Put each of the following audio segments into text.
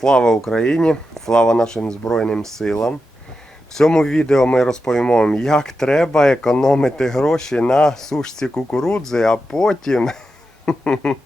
Слава Україні! Слава нашим Збройним силам! В цьому відео ми розповімо вам, як треба економити гроші на сушці кукурудзи, а потім.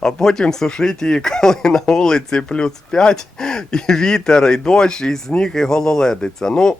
А потім сушити її, коли на вулиці плюс 5, і вітер, і дощ, і сніг, і гололедиця. Ну,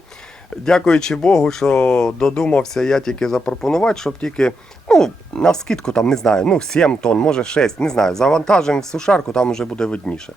дякуючи Богу, що додумався я тільки запропонувати, щоб тільки, ну, на скидку там, не знаю, ну, 7 тонн, може 6, не знаю, завантажимо в сушарку, там вже буде видніше.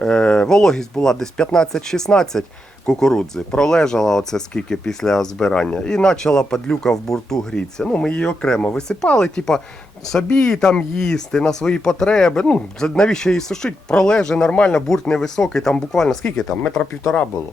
Е, вологість була десь 15-16 кукурудзи. Пролежала оце скільки після збирання. І почала падлюка в бурту грітися. Ну, ми її окремо висипали, типа собі там їсти на свої потреби. Ну, навіщо її сушити? Пролеже нормально, бурт невисокий, там буквально скільки там, метра півтора було.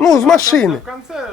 Ну, з машини. В конце.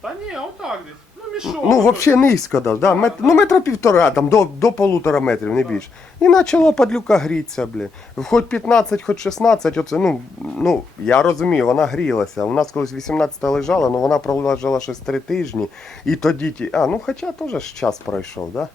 Та ні, отак десь. Ну. Ну, взагалі низько, да, да, мет, ну метра півтора, там, до, до полутора метрів, не більше. І почала падлюка грітися, блін. Хоч 15, хоч 16, оце, ну, ну, я розумію, вона грілася. У нас колись 18 лежала, але вона пролежала щось 3 тижні. І тоді ті. А, ну хоча теж час пройшов, да?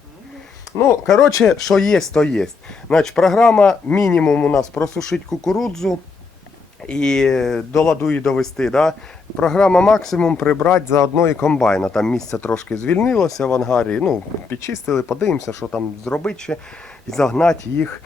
Ну, коротше, що є, то є. Значить, програма мінімум у нас просушить кукурудзу і до ладу її довести. Да? Програма максимум прибрати за одної комбайна. Там місце трошки звільнилося в ангарі. Ну, підчистили, подивимося, що там зробити ще і загнати їх.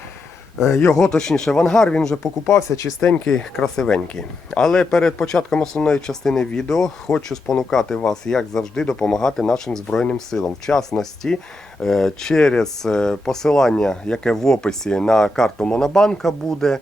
е, Його точніше в ангар він вже покупався чистенький, красивенький. Але перед початком основної частини відео хочу спонукати вас, як завжди, допомагати нашим Збройним силам. В частності е, через е, посилання, яке в описі на карту Монобанка буде,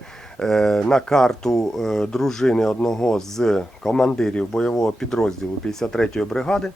на карту е, дружини одного з командирів бойового підрозділу 53-ї бригади.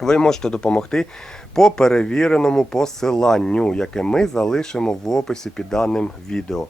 Ви можете допомогти по перевіреному посиланню, яке ми залишимо в описі під даним відео.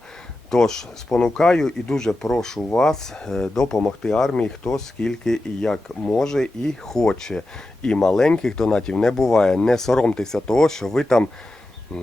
Тож спонукаю і дуже прошу вас е, допомогти армії, хто скільки і як може і хоче. І маленьких донатів не буває. Не соромтеся того, що ви там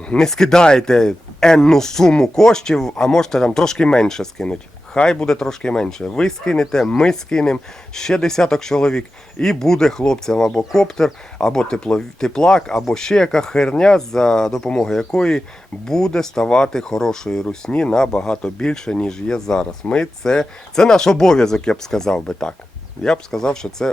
не скидаєте енну суму коштів, а можете там трошки менше скинути. Хай буде трошки менше. Ви скинете, ми скинемо, ще десяток чоловік, і буде хлопцям або коптер, або тепло, теплак, або ще яка херня, за допомогою якої буде ставати хорошої русні набагато більше, ніж є зараз. Ми це, це наш обов'язок, я б сказав би так. Я б сказав, що це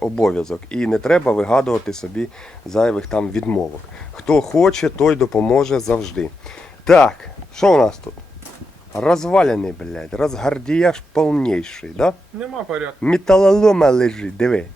обов'язок. І не треба вигадувати собі зайвих там відмовок. Хто хоче, той допоможе завжди. Так, що у нас тут? Розвалений, блядь, розгардіяж повніший, да? Нема порядку. Металолома лежить, диви.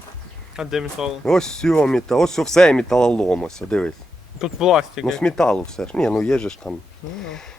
А де метал? Ось все, метал, ось все металолом, ось, дивись. Тут пластик. Ну з металу все ж. Ні, ну є же ж там.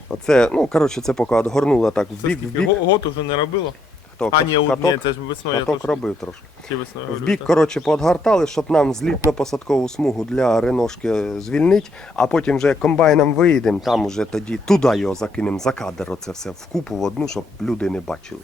Оце, ну коротше, це поки отгорнуло так в бік, в скільки? бік. Го- Год уже не робило? Хто, А, ні, каток, ні, це ж весною я каток теж робив трошки. весною В бік, коротше, поотгортали, щоб нам злітно-посадкову смугу для реношки звільнити, а потім вже комбайном виїдемо, там уже тоді туди його закинемо за кадр, оце все вкупу в одну, щоб люди не бачили.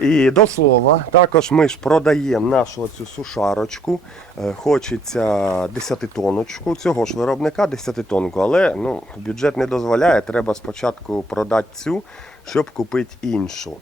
І до слова, також ми ж продаємо нашу цю сушарочку. Е, Хочеться 10-тоночку, цього ж виробника 10-тонку, але ну, бюджет не дозволяє, треба спочатку продати цю, щоб купити іншу.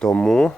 Тому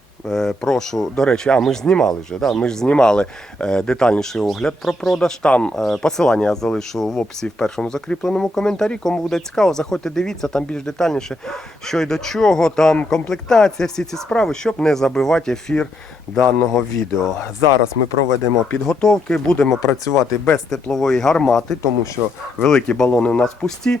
Е, Прошу, до речі, а ми ж знімали вже, да? ми ж знімали е, детальніший огляд про продаж. Там е, посилання я залишу в описі в першому закріпленому коментарі. Кому буде цікаво, заходьте, дивіться, там більш детальніше, що й до чого, там комплектація, всі ці справи, щоб не забивати ефір даного відео. Зараз ми проведемо підготовки, будемо працювати без теплової гармати, тому що великі балони у нас пусті.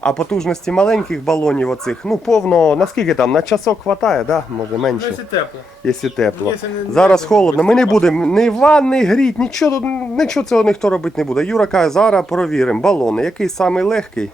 А потужності маленьких балонів оцих, ну повно, наскільки там, на часок хватає, да? може Ну, менше якщо тепло. якщо тепло. Якщо не- Зараз не- холодно, ми не будемо ні ванни гріть, нічого, тут- нічого цього ніхто робити не буде. Юра каже, зараз провіримо балони. Який самий легкий?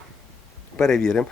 Перевіримо.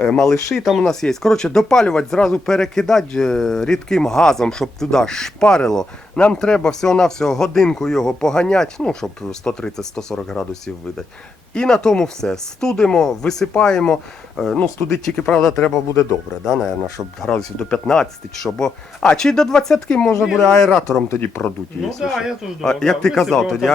Е, Малиші там у нас є. Коротше, допалювати, зразу перекидати е, рідким газом, щоб туди шпарило. Нам треба всього-навсього годинку його поганяти, ну, щоб 130-140 градусів видати. І на тому все. Студимо, висипаємо. Е, Ну, студити тільки, правда, треба буде добре, да, наверно, щоб градусів до 15 чи що. Бо... А, чи до 20 можна буде ну- аератором тоді продути. Ну так, що. я теж А, як да, ти казав, тоді там.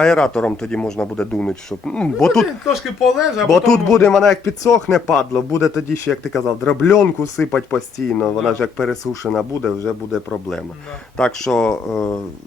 аератором тоді можна буде дунути, щоб. Ну, бо Ну, тут, Трошки полеже, а бо потім тут буде вона як підсохне падло, буде тоді ще, як ти казав, дробльонку сипать постійно, вона Да. ж як пересушена буде, вже буде проблема. Да. Так що,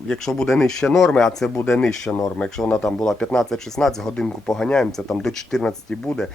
е, якщо буде нижче норми, а це буде нижче норми, якщо вона там була 15-16, годинку поганяємо, це там до 14 буде.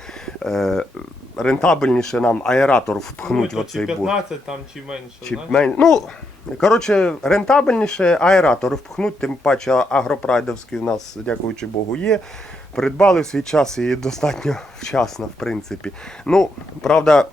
Е, рентабельніше нам аератор впхнуть ну, в то чи оцей бор. 15 там, чи менше. Чи мен... Ну, коротше, рентабельніше аератор впхнуть, тим паче агропрайдовський у нас, дякуючи Богу, є. Придбали в свій час і достатньо вчасно, в принципі. Ну, правда,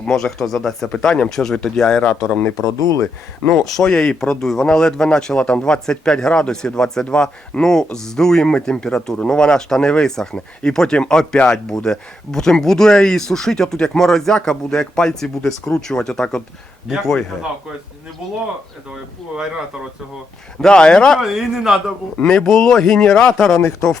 може хто задасться питанням, чого ж ви тоді аератором не продули. Ну, що я її продую? Вона ледве почала там 25 градусів, 22. Ну, здуємо ми температуру. Ну вона ж та не висохне. І потім опять буде. Потім буду я її сушити, отут як морозяка буде, як пальці буде скручувати, отак от буквою Г. сказав, не було этого, аератора цього. Да, аера... Нічого, І не треба було. Не було генератора, ніхто в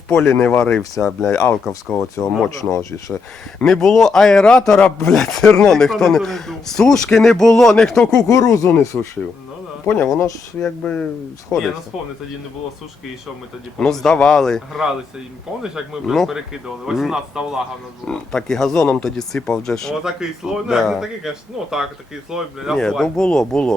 полі не варився, блядь, алковського цього Ну, мощного ж ще. Не було аератора, все одно ніхто не. Сушки не було, ніхто кукурузу не сушив. Ну да. Поняв, воно ж якби Ні, ну сходиться. сповни, тоді не було сушки і що ми тоді Ну помниш, здавали. гралися їм. Помниш, як ми блядь, Ну. перекидували? 18 влага в нас було. Так і газоном тоді сипав вже ж. О, такий слой, ну Да. як не такий, конечно, ну так, такий слой, блядь, Ні, асфальт. ну було, було,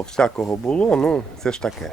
всякого було, ну це ж таке.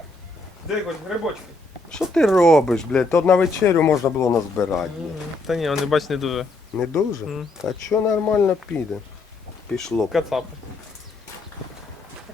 Де якось грибочки? Що ти робиш, блядь? То на вечерю можна було назбирати. Та ні, вони бач не дуже. Не дуже? Мгм. Та що нормально піде? Пішло. Кацапи.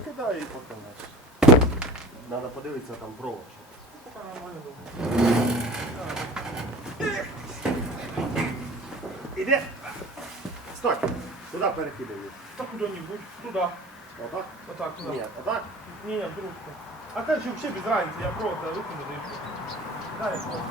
Кидай її поки Надо подивитися там провод. Іде. Стой. Куди перекидаємо? Та куди-нибудь, туди. Отак? Отак, туди. Ні, отак. Ні, ні, в трубку. А далі взагалі без разниці, я просто викину да і все. Дай, я просто.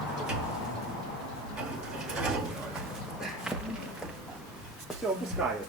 Все, опускаєте.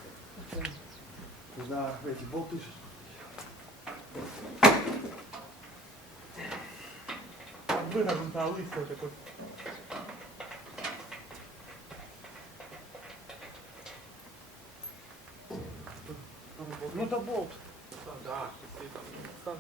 За эти болти. ж. Вигорнута листя таке. Ну то болт. Да, там.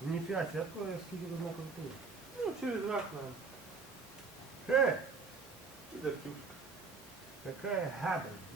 Ніфіга, себе, откуда я скільки тут накрутив? Ну, через рак, наверное. Е, Підертюшка. какая гадость.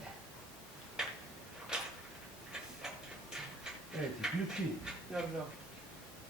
Эти ключи. Я взяв.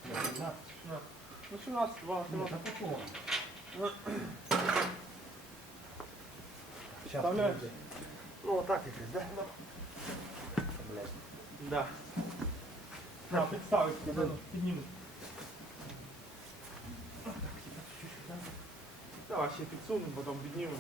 На 15. На. Ну, 17, 12, Ні, 17. запаковано. Щас, Вставляєш? подожди. Ну, отак якось, да? Блядь. Да. На, підставиш, підніму. Давай ще підсунемо, потім піднімемо.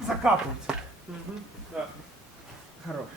Закапується. Угу. Да. Хорош.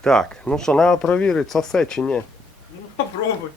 Так, ну що, треба провірити, сосе чи ні. Ну, попробуй.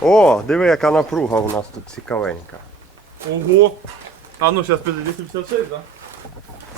О, диви, яка напруга у нас тут цікавенька. Ого! А ну сейчас 256, да?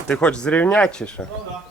Ти хочеш зрівняти чи що? Ну да.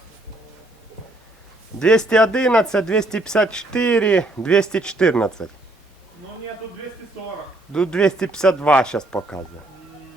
211, 254, 214. Ну нет, тут 240. Тут 252 зараз показує.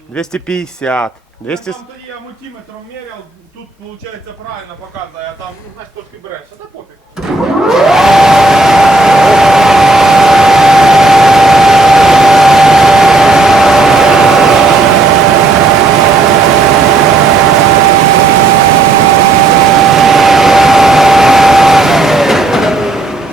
250, 200... Там тоді я мультиметром мерял, тут получается правильно показує, а там, ну, значить, трошки бреше. Та пофіг.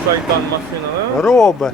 Шайтан машина, да? Робе.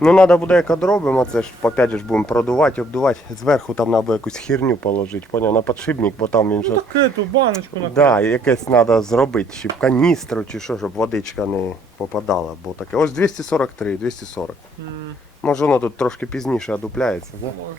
Ну треба буде як одробимо, це ж опять же ж будемо продувати, обдувати. Зверху там треба якусь херню положити, поняв, на подшипник, бо там він Ну щось. так эту баночку на Да, якесь треба зробити, чи каністру, чи що, щоб водичка не попадала. Бо таке. Ось 243, 240. М, Може воно тут трошки пізніше одупляється, да? може.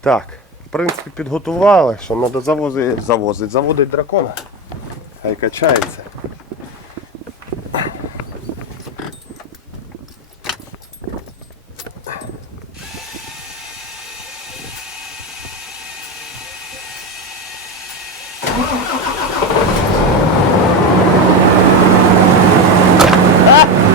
Так, в принципі, підготували, що треба завозити, завозити, заводити дракона. Хай качається.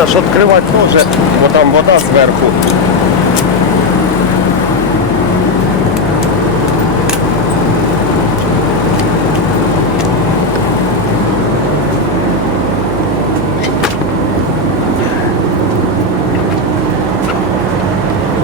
надо ж відкривати теж, бо там вода зверху.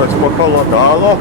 Ось похолодало.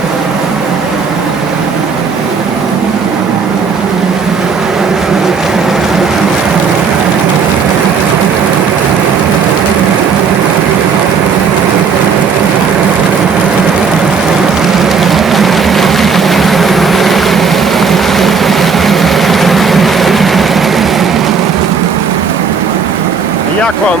Як вам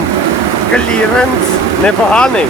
кліренс? Непоганий?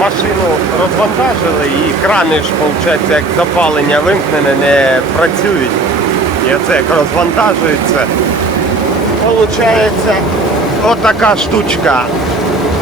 Машину розвантажили і крани ж, виходить, як запалення вимкнене, не працюють. І оце як розвантажується. Получається отака штучка.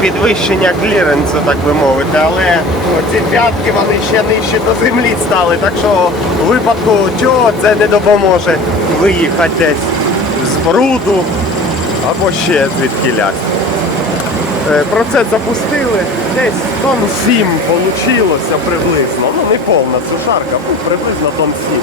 Підвищення кліренсу, так би мовити, але ці п'ятки вони ще нижче до землі стали, так що у випадку цього це не допоможе виїхати десь з бруду або ще звідкілясь. Е, Процес запустили, десь тонн 7 вийшло приблизно. Ну не повна сушарка, ну, приблизно тонн 7.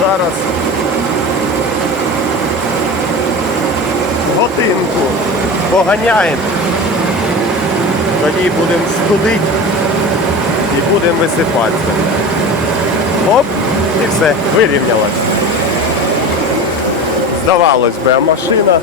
Зараз годинку поганяємо. Тоді будемо студити і будемо висипатися. Оп, і все, вирівнялось. Здавалось би, а машина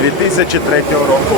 2003 року.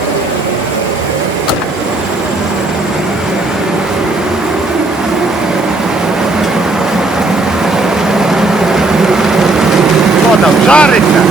Що там, жариться?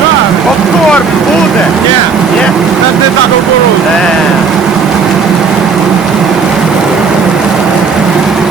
Так, Попкорн буде? ні, Ні? це не так оборудовано.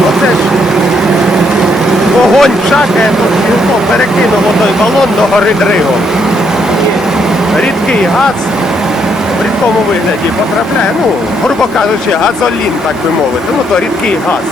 Оце ж вогонь шакає, то цілком перекинув той балон до гори дригом. Рідкий газ в рідкому вигляді потрапляє, ну, грубо кажучи, газолін, так би мовити, ну то рідкий газ.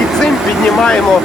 І цим піднімаємо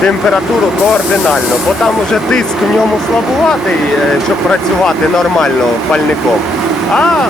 температуру координально, бо там уже тиск в ньому слабуватий, е, щоб працювати нормально пальником. А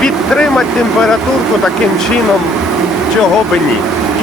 підтримати температурку таким чином, чого би ні.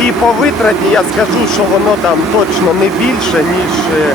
І по витраті я скажу, що воно там точно не більше, ніж е, е,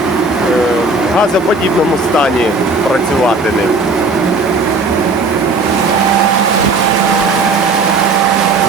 в газоподібному стані працювати ним.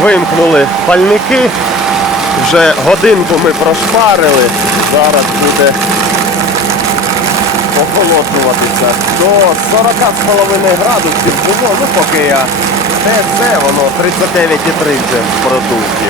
Вимкнули пальники. Вже годинку ми прошпарили. Зараз буде охолоджуватися. До 40,5 градусів було, ну поки я те це, воно 39,3 вже в продукті.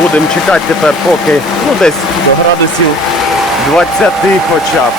Будемо чекати тепер поки ну десь до градусів 20 хоча б.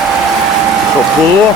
Щоб було.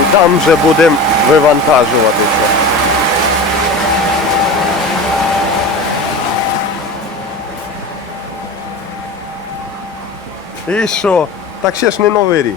І там вже будемо вивантажуватися. І що? Так ще ж не новий рік.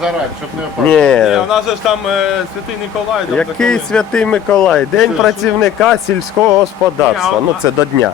Зарані, щоб не опасти. Ні, у нас же ж там е, Святий Ніколай. Там Який такий- святий Миколай? День працівника сільського господарства. Ні, Ну це до дня.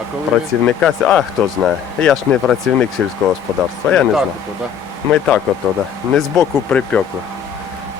А коли Працівника. сі- А хто знає? Я ж не працівник сільського господарства, я не так, знаю. то, да? Ми так ото, да. Не збоку припеку.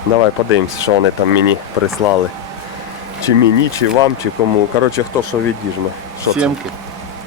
Давай подивимось, що вони там мені прислали. Чи мені, чи вам, чи кому. Коротше, хто що відіжме. Що це? Сімки.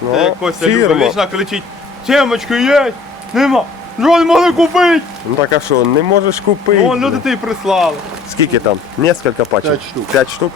Ну, Це Костя фірма. вічно кричить, темочки є, нема. Що не могли купити? Ну так а що, не можеш купити? Ну, люди ти прислали. Скільки там? Несколько пачок? П'ять штук. П'ять штук?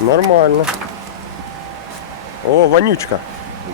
Нормально. О, вонючка.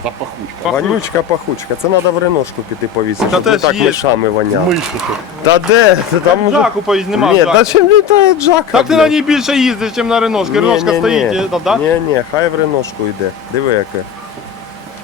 Запахучка. Пахучка. Вонючка, пахучка. Це треба в реношку піти повісити, щоб не так мишами воняли. Миші тут. Та де? Це там уже... Жаку поїзд нема. Ні, та чим літає джака? Так ти блядь? на ній більше їздиш, ніж на Реношці. Реношка стоїть, е, та, да? Ні, ні, хай в реношку йде. Диви яке.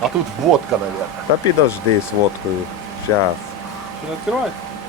А тут водка, мабуть. Та підожди з водкою. Щас.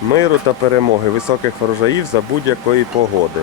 Миру та перемоги, високих врожаїв за будь-якої погоди.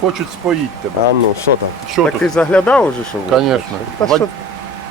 Хочуть споїть тебе. А ну, що там? Що так тут? ти заглядав уже, що? було? Конечно. Та що?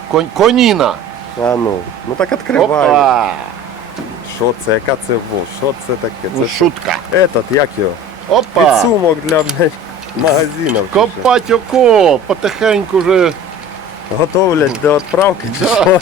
Конь... Коніна. А ну, ну так відкривай. Опа. Що це? Яка це во? Що це таке? Ну, Це шутка. Этот, як його? Опа. Підсумок для блядь, магазинів. Копать око. Потихеньку вже. Готовлять до відправки. чи що?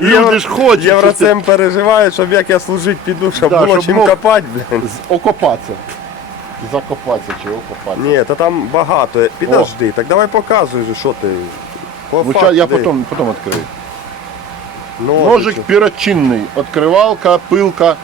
Люди ж ходять. Євроцем переживає, щоб як я служить піду, щоб Да, було щоб чим мог- копати, блін. З- Окопатися. Закопатися чи окопатися. Ні, то там багато. Підожди, так давай показуй, же, що ти. По Ну, ща факту я потім, потім відкрию. Ножик перочинний. Откривалка, пилка.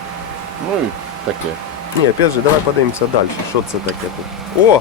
Ну і таке. Ні, пізже, давай подивимося далі. Що це таке тут? О!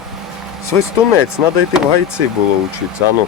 Свистунець, треба йти в гайці було вчитися. А ну.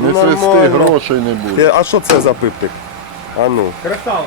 Не Нормально. свисти, грошей не буде. Ти- А що це за пиптик? А ну, Кристали.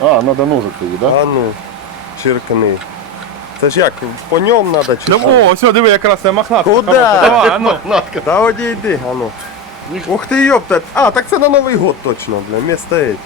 А, треба ножик тобі, так? а ну, черкни. Це ж як, по ньому треба чи Да, що? о, все, диви, якраз це мохнатка. Куда? хороша. Давай, а ну. Та одійди, а ну. Ух ти, йопта. А, так це на Новий год точно, бля, вместо этих.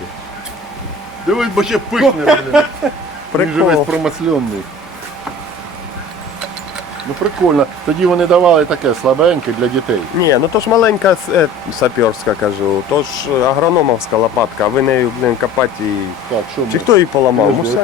Дивись, бо ще пихне, блін. Він же весь Прикол. промаслений. Ну прикольно. Тоді вони давали таке слабеньке для дітей. Ні, ну то ж маленька е, саперська кажу, то ж агрономовська лопатка, а ви нею, блін, копати і... Так, що Чи хто її поламав? Оцю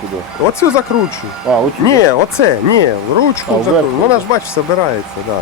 куди? Оцю закручу. А, оцю. Ні, оце, ні, ручку А, закручу. вверх? Вона ж бачиш, собирається, да.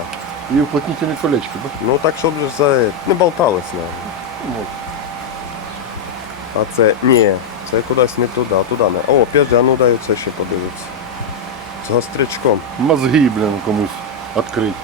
І уплотнительне колечко, да? Ну так, щоб за... не болталось, не. Ну, А це, ні, це кудись не туди, а туди не. О, п'ять, а ну дай це ще подивитися. З гострячком. Мозги, блін, комусь відкрити.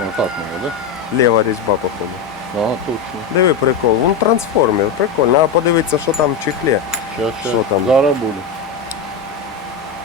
О, так надо, да? Ліва різьба, походу. Ага, точно. Диви прикол, вон трансформер, прикольно. А подивитися, що там в чехлі. Щас, щас. Що там? Зараз буде.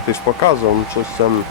Ти ж показував, ну щось там.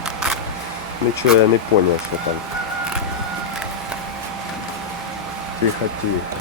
Нічого я не зрозумів, що там. Тихо, тихо.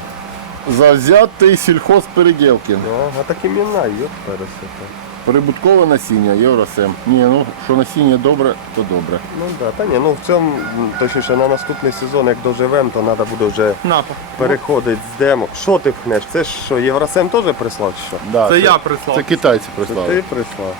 Завзятий сільхозпереділкін. Ну, а так імена, йоп, пересипа. Прибуткове насіння, Євросем. Ні, ну, що насіння добре, то добре. Ну да, та ні, ну в цьому, точніше, на наступний сезон, як доживемо, то треба буде вже Напа. переходити з демо. Що ти пхнеш? Це ж що, Євросем теж прислав чи що? Да, Це я прислав. Це китайці Це прислали. ти прислав.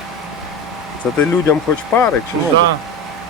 Це ти людям хоч пари, чи що? Да.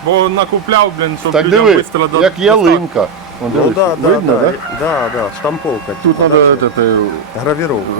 Бо накупляв, блін, щоб Так людям диви, швидко як ялинка. Ну дивись, да, да, видно, да, да? да, да, штамповка. Тут треба да, Гравіровку.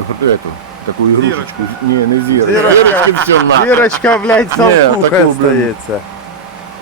Таку ігрушечку. Ні, не зірочку. Зірочка. Зірочки все на. Вірочка, блядь, Ні, сампуха таку, блін. стається.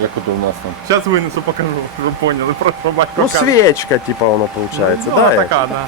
Як ото у нас там. Зараз винесу, покажу, щоб поняли, просто батько Ну, каже. свічка, типа, воно виходить, Ну, да? як? така, да.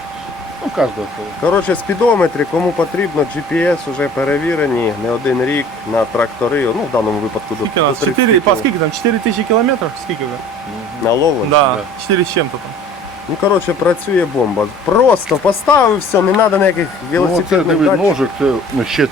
Ну, кожного своє. Коротше, спідометри, кому потрібно, GPS вже перевірені не один рік на трактори, ну в даному випадку до, Скільки нас? 4, по скільки там? 4 тисячі кілометрів? Скільки вже? на ловлення. Да, 4 з чим-то там. Ну, коротше, працює бомба. Просто поставив все, не треба ніяких Ну, оце велосипедних диви, ножик, це ну, ще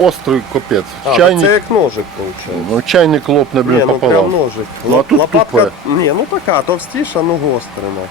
острий копець. А, чайник, це як ножик, виходить. ну, чайник лопне, блін, Ні, ну прям пополам. ножик. Ну, а тут Лопатка, тупе. ні, ну така, товстіша, ну гострена.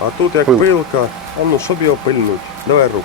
А тут як Пилка. пилка. А ну, щоб його пильнуть. Давай руку.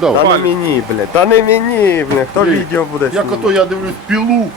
Давай. Та не мені, блядь, та не мені, блядь, хто Блін, відео буде Як ото я дивлюсь пілу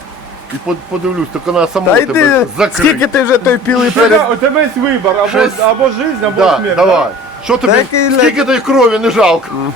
і под- подивлюсь, так вона сама Та у тебе йди, закриє. скільки ти вже той піли У перед... тебе, у тебе є вибір, або, Щось- або жизнь, або Да, смерть. давай. Що тобі, блядь? скільки тобі крові не жалко?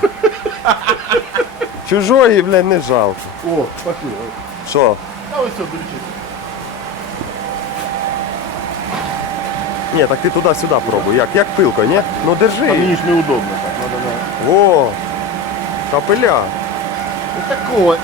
Чужої, блядь, не жалко. О, спасибо. Що? А ось все, дивіться. Ні, так ти туди-сюди пробуй. Як, як пилкою, ні? Ну А держи. мені ж неудобно так. Надо, на- О, капеля. Ну такое.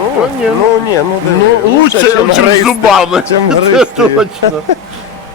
Ну, Та ні, ну, ні, ну, диви, Ну, лучше, чим чем гризти. зубами. чим Це точно.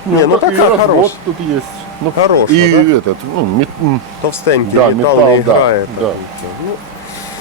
Ні, ну так така развод хороша. тут есть. Ну, Хороша, и да? этот, ну, мет- Товстенький, Да, метал, метал, не да, грає. да. так. Ну,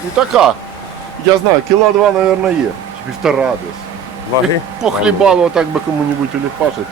и така. Я знаю, кіла два, наверное, є. Чи Півтора десь. ваги. Похлібало так би кому-нибудь уліпашить.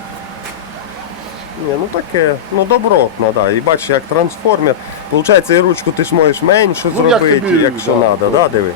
Ні, ну таке, ну добротно, да. І бачиш, як трансформер. Получається, і ручку ти ж можеш менше Ну, як зробити, тобі, якщо да, треба, да, диви.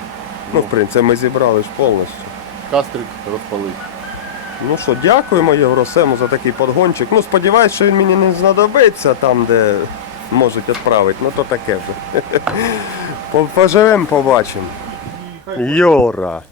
Ну, в принципі, ми зібрали ж повністю. Кастрик розпалив. Ну що, дякуємо Євросему за такий подгончик. Ну, сподіваюсь, що він мені не знадобиться там, де можуть відправити. Ну то таке вже. По- Поживемо, побачимо. Йора.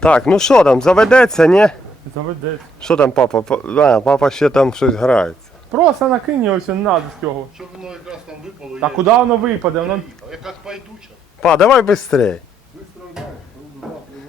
Так, ну що там, заведеться, ні? Заведеться. Що там папа? Па- А, папа ще там щось грається. Просто накинь його, треба з цього. Щоб воно якраз там випало. Та куди воно випаде? Воно... Якась пайдуча. Па, давай швидше.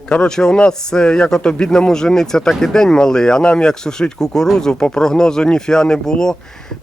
Коротше, у нас е, як ото бідному жениться, так і день малий, а нам як сушить кукурузу, по прогнозу ніфіга не було.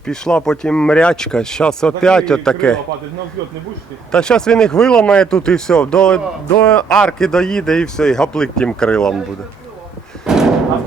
Пішла потім мрячка, зараз опять отаке. На взльот не будеш ти? Та зараз він їх виламає тут і все, до, до арки доїде і все, і гаплик тим крилом буде.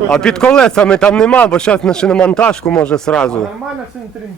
А, під колесами там нема, бо зараз на шиномонтажку може сразу. Нормально все не тренді.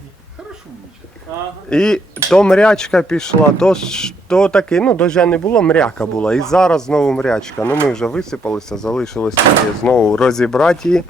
І то мрячка пішла, то, ж- то таки, ну дождя не було, мряка була. І зараз знову мрячка. Ну ми вже висипалися, залишилось тільки знову розібрати її,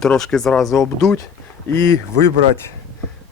трошки зразу обдуть. і вибрати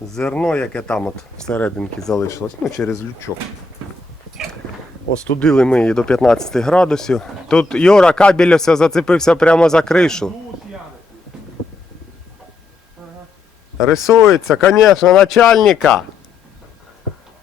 зерно, яке там от всерединки залишилось, ну через лючок. Остудили ми її до 15 градусів. Тут Юра кабель ось зацепився прямо за кришу. Рисується, звісно, начальника.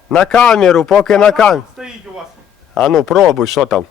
На камеру, поки на камеру. Стоїть у вас. А ну пробуй, що там.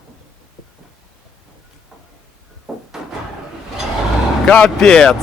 Капець.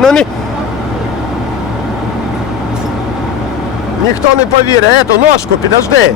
Ну ні. Ніхто не повірить. Ету ножку, підожди.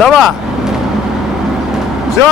Давай. Все?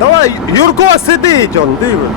Давай, Юрко сидить он, дивиться.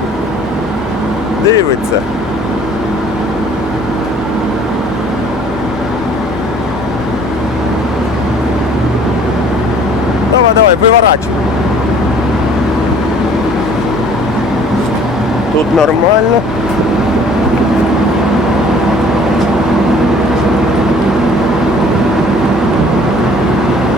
Дивиться. Давай, давай, виворачуй. Тут нормально.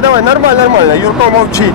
Давай, давай, нормально, нормально. Юрко мовчить.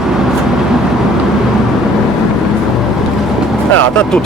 А, та тут.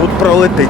Тут пролетить.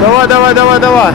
Давай, давай, давай, давай.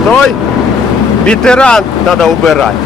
Стой! Ветеран надо убирать.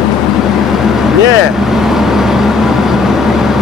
Не.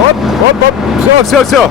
Оп, оп, оп. Все, все, все.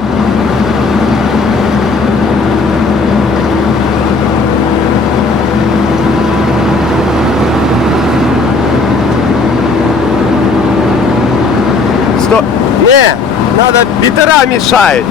Не! Надо бітера мішають!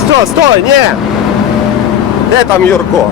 Стой, стой, не! Де там Юрко?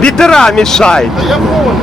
Бітера мішають! Та я понял.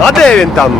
А де він там?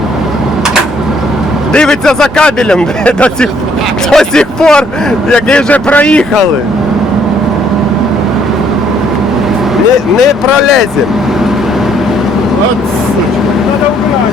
Дивиться за кабелем до сих, до сих пор, який вже проїхали. Не, не пролезем. От. Надо убирати.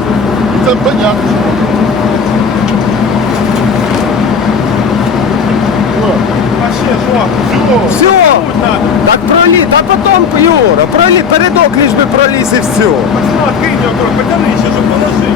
Це понятно. А ще що? Все. Все, так проліз, а потім, Юра, проліз, передок лиш би проліз і все. Пацана, открий його потяни ще, щоб положити.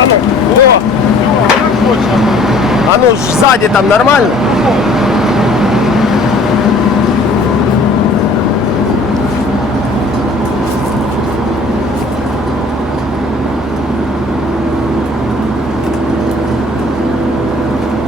А ну, о, а ну ж ззаді там нормально?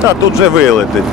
Та тут же вилетить.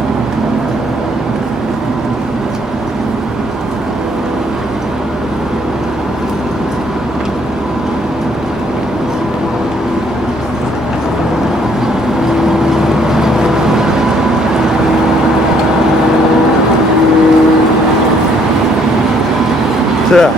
Так,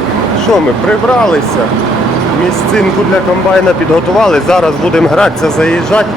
що ми прибралися, місцинку для комбайна підготували. Зараз будемо гратися, заїжджати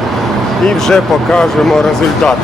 і вже покажемо результат,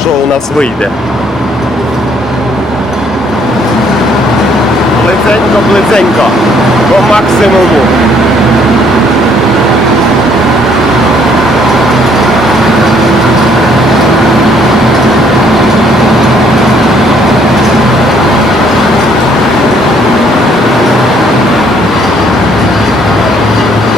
що у нас вийде. Близенько, близенько, по максимуму.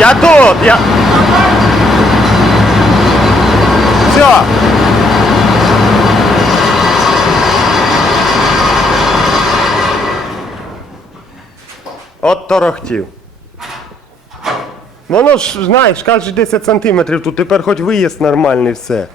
Я тут, я. Все. От торохтів. Воно ж, знаєш, каже 10 сантиметрів, тут тепер хоч виїзд нормальний все.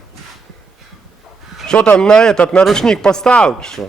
Що там на этот, на рушник поставив, що?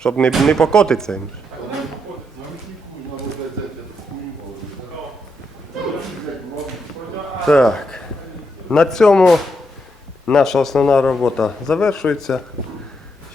Щоб не, не покотиться. Так. На цьому наша основна робота завершується.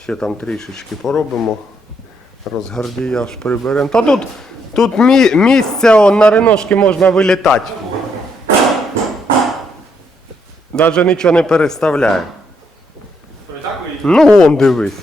Ще там трішечки поробимо. Розгардіяж приберемо. Та тут, тут мі, місця он, на риношки можна вилітати. Навіть нічого не переставляє. Ну он дивись.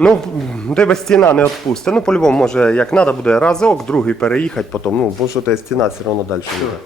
Ну. Ну, тебе стіна не відпустить. Ну, по-любому, може, як треба буде разок, другий переїхати потім. Ну, бо що тебе стіна все одно далі буде.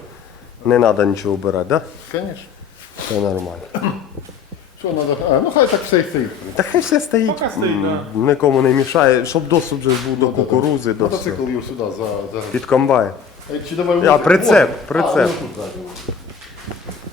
Не треба нічого вбирати, так? Да? Конечно. Все нормально. Що надо? А, ну хай так все і стоїть. Та хай все стоїть, Поки стоїть, нікому не мішає, щоб доступ же був до кукурузи, до всього. Мотоцикл його сюди за, за... під комбайн. Е, Чи давай А, прицеп, О, прицеп. А, ну, тут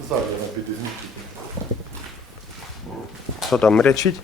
ззаді. Що там, мрячить?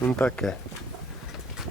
Ну таке.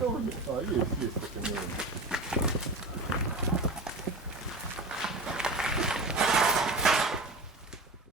А, є, є таке.